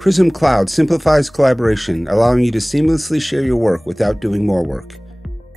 Prism Cloud simplifies collaboration, allowing you to seamlessly share your work without doing more work.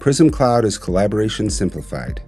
Prism Cloud is collaboration simplified.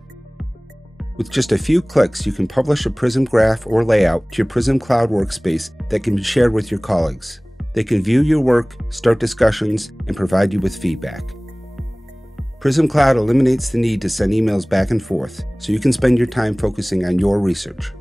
With just a few clicks, you can publish a Prism graph or layout to your Prism Cloud workspace that can be shared with your colleagues. They can view your work, start discussions, and provide you with feedback. Prism Cloud eliminates the need to send emails back and forth, so you can spend your time focusing on your research.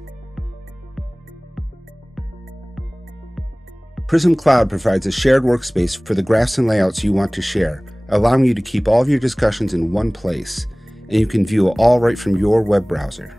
Prism Cloud provides a shared workspace for the graphs and layouts you want to share, allowing you to keep all of your discussions in one place, and you can view all right from your web browser.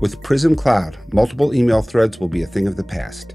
With Prism Cloud, multiple email threads will be a thing of the past.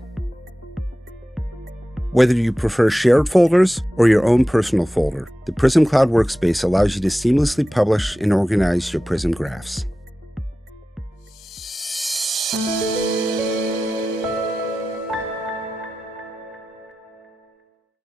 Whether you prefer shared folders or your own personal folder, the Prism Cloud workspace allows you to seamlessly publish and organize your Prism graphs.